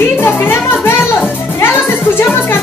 ¡Papacito, queremos verlos! ¡Ya los escuchamos cantar!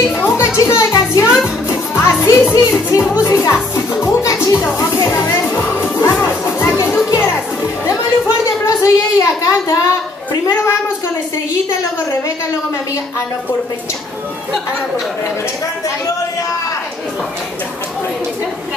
un cachito de canción, así sin, sin música. Un cachito, ok, a ver. Vamos, la que tú quieras. Démosle un fuerte aplauso y ella canta. Primero vamos con la estrellita, luego Rebeca, luego mi amiga Ana Purpecha. Ana Purpecha.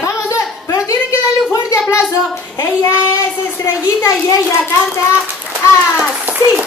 Vamos, pero tienen que darle un fuerte aplauso. Ella es estrellita y ella canta así.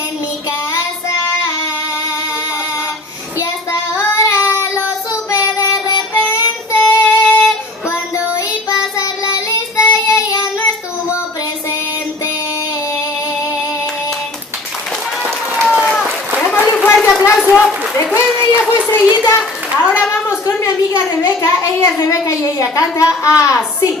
así.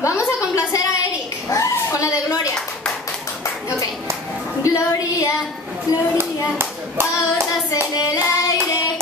Vamos a complacer a Eric con la de Gloria. Ok. Gloria, Gloria, botas en el aire.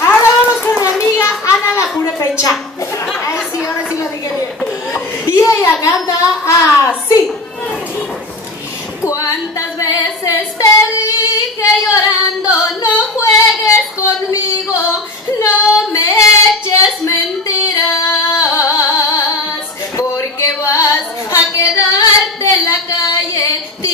Ahora vamos con mi amiga Ana la Jurepecha. Ay, sí, ahora sí lo dije bien. Y ella canta así.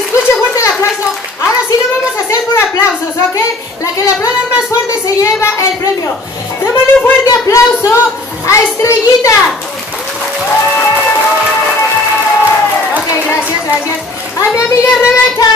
escuche fuerte el aplauso. Ahora sí lo vamos a hacer por aplausos, ¿ok? La que le aplaudan más fuerte se lleva el premio. Démosle un fuerte aplauso a Estrellita. Ok, gracias, gracias. A mi amiga Rebeca.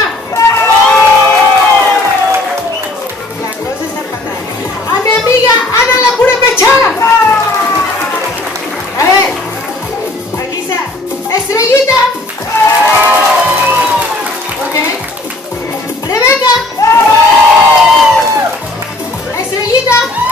La cosa está A mi amiga Ana la pura pechada.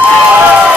Amém.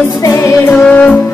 espero.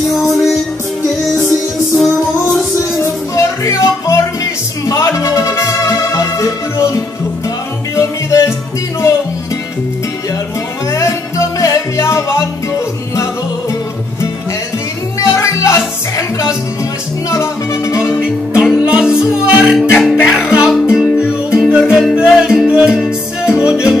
Se lo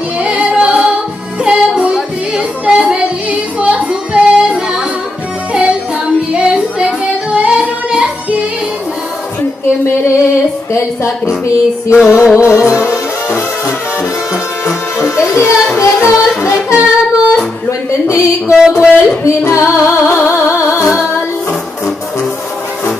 compañero que muy triste me dijo su pena, él también se quedó en una esquina sin que merezca el sacrificio. Porque el día que nos dejamos lo entendí como el final.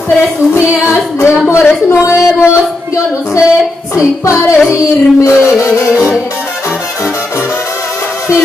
Presumías de amores nuevos, yo no sé si para herirme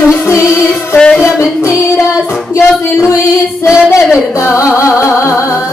lo hiciste de mentiras, yo sí lo hice de verdad.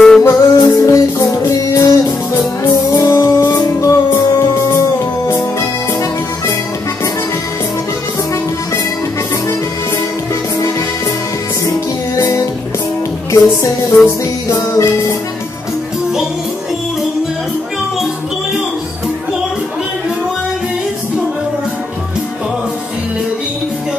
demás recuerdos.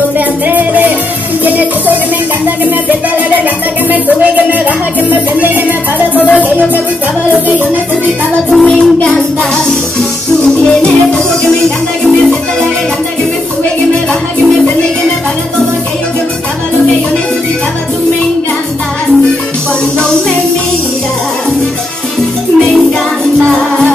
donde anderes. Tiene todo que me encanta, que me aprieta la garganta, que me sube, que me baja, que me prende, que me apaga todo aquello que buscaba, lo que yo necesitaba, tú me encantas.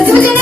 Gracias.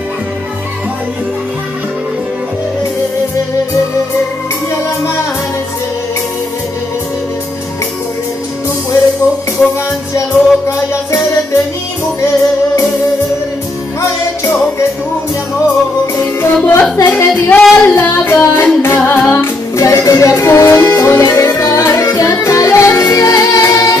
como se te dio la gana. Ya estuve a punto de besarte hasta los pies.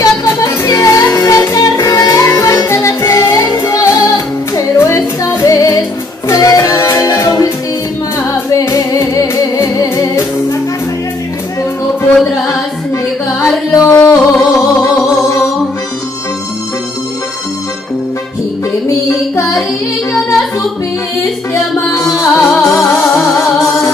Yo como siempre te ruego y te detengo, pero esta vez será la última vez. No podrás negarlo.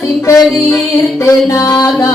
sin pedirte nada.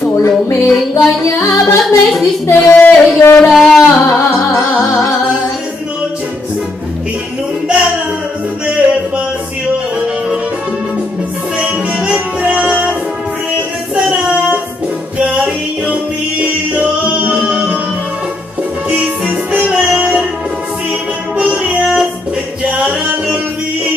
Solo me engañabas, me hiciste llorar.